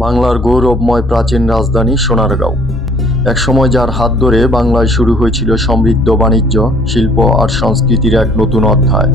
বাংলার গৌরবময় প্রাচীন রাজধানী সোনারগাঁও। একসময় যার হাত ধরে বাংলায় শুরু হয়েছিল সমৃদ্ধ বাণিজ্য, শিল্প আর সংস্কৃতির এক নতুন অধ্যায়।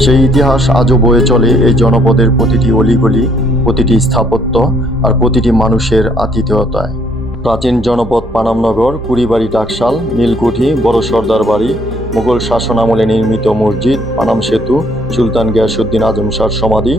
সেই ইতিহাস আজও বয়ে চলে এই জনপদের প্রতিটি অলিগলি, প্রতিটি স্থাপত্য আর প্রতিটি মানুষের আতিথেয়তায়। প্রাচীন জনপদ পানামনগর, কুড়িবাড়ি টাকশাল নীলকুঠি, বড় সর্দার বাড়ি, মুঘল শাসনামলে নির্মিত মসজিদ, পানাম সেতু, সুলতান গিয়াসুদ্দিন আজম শাহর সমাধি,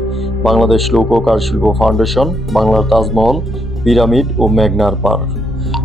বাংলাদেশ লোক কারুশিল্প ফাউন্ডেশন, বাংলার তাজমহল, পিরামিড ও মেঘনার পার্ক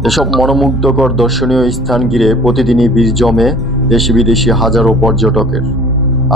এসব মনোমুগ্ধকর দর্শনীয় স্থান ঘিরে প্রতিদিনই ভিড় জমে দেশি বিদেশি হাজারো পর্যটকের।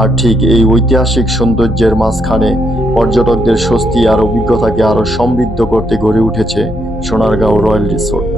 আর ঠিক এই ঐতিহাসিক সৌন্দর্যের মাঝখানে পর্যটকদের স্বস্তি আর অভিজ্ঞতাকে আরও সমৃদ্ধ করতে গড়ে উঠেছে সোনারগাঁও রয়্যাল রিসোর্ট।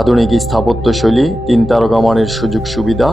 আধুনিক স্থাপত্যশৈলী, তিন তারকা মানের সুযোগ সুবিধা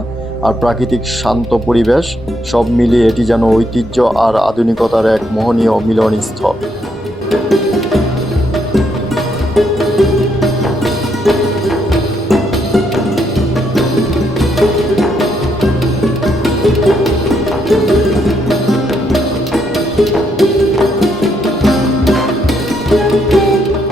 আর প্রাকৃতিক শান্ত পরিবেশ, সব মিলিয়ে এটি যেন ঐতিহ্য আর আধুনিকতার এক মোহনীয় মিলনস্থল।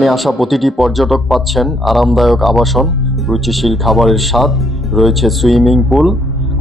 এখানে আসা প্রতিটি পর্যটক পাচ্ছেন আরামদায়ক আবাসন, রুচিশীল খাবারের স্বাদ, রয়েছে সুইমিং পুল,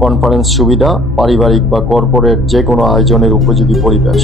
কনফারেন্স সুবিধা, পারিবারিক বা কর্পোরেট যে কোনো আয়োজনের উপযোগী পরিবেশ।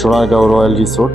Sonargaon royal resort.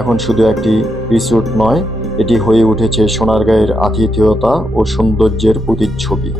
এখন শুধু একটি রিসোর্ট নয় এটি হয়ে উঠেছে সোনারগাঁয়ের আতিথেয়তা ও সৌন্দর্যের প্রতিচ্ছবি।